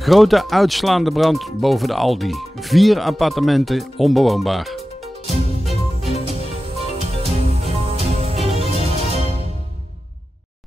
Grote uitslaande brand boven de Aldi. Vier appartementen onbewoonbaar.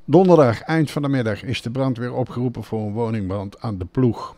Donderdag, eind van de middag, is de brandweer opgeroepen voor een woningbrand aan de ploeg.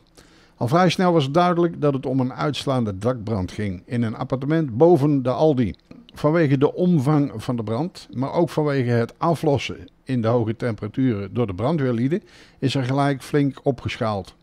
Al vrij snel was duidelijk dat het om een uitslaande dakbrand ging in een appartement boven de Aldi. Vanwege de omvang van de brand, maar ook vanwege het aflossen in de hoge temperaturen door de brandweerlieden, is er gelijk flink opgeschaald.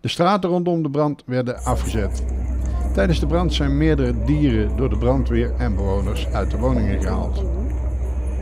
De straten rondom de brand werden afgezet. Tijdens de brand zijn meerdere dieren door de brandweer en bewoners uit de woningen gehaald.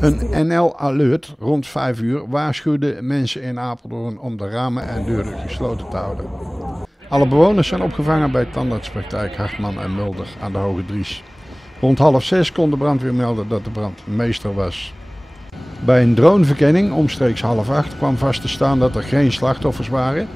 Een NL-alert rond 5 uur waarschuwde mensen in Apeldoorn om de ramen en deuren gesloten te houden. Alle bewoners zijn opgevangen bij tandartspraktijk Hartman en Mulder aan de Hoge Dries. Rond half zes kon de brandweer melden dat de brand meester was. Bij een droneverkenning omstreeks half acht kwam vast te staan dat er geen slachtoffers waren,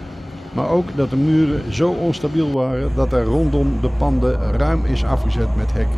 maar ook dat de muren zo onstabiel waren dat er rondom de panden ruim is afgezet met hek.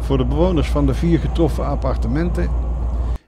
Voor de bewoners van de vier getroffen appartementen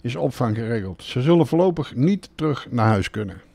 is opvang geregeld. Ze zullen voorlopig niet terug naar huis kunnen.